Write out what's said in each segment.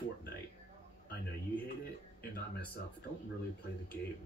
Fortnite. I know you hate it, and I myself don't really play the game,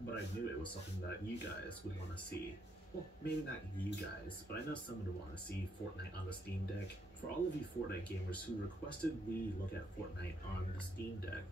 but I knew it was something that you guys would want to see. Well, maybe not you guys, but I know someone would want to see Fortnite on the Steam Deck. For all of you Fortnite gamers who requested we look at Fortnite on the Steam Deck,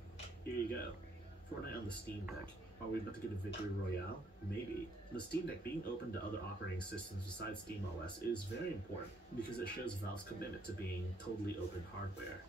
here you go. Fortnite on the Steam Deck. Are we about to get a victory royale? Maybe. The Steam Deck being open to other operating systems besides SteamOS is very important because it shows Valve's commitment to being totally open hardware.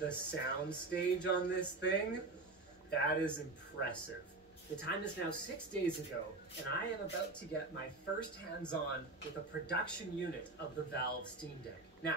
The sound stage on this thing? That is impressive. The time is now six days ago, and I am about to get my first hands-on with a production unit of the Valve Steam Deck. Now,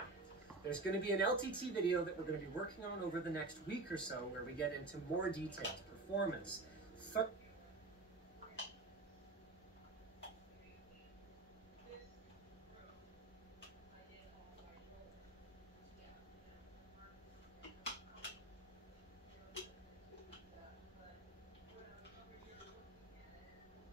there's going to be an LTT video that we're going to be working on over the next week or so where we get into more detailed performance,